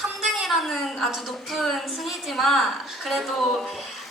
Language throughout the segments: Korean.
3등이라는 아주 높은 순위지만 그래도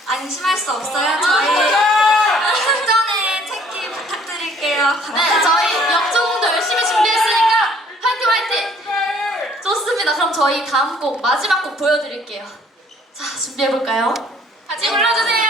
안심할 수 없어요. 아, 저희 승전에 챙기 부탁드릴게요. 네, 저희 역종도 열심히 준비했으니까 화이팅 화이팅! 좋습니다. 그럼 저희 다음 곡 마지막 곡 보여드릴게요. 자, 준비해볼까요? 같이 네. 불러주세요.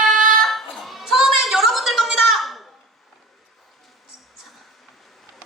처음엔 여러분들 겁니다.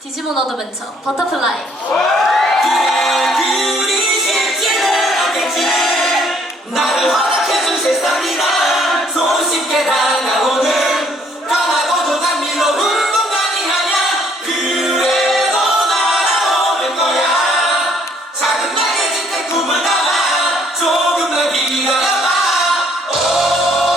디지몬 어드벤처 버터플라이.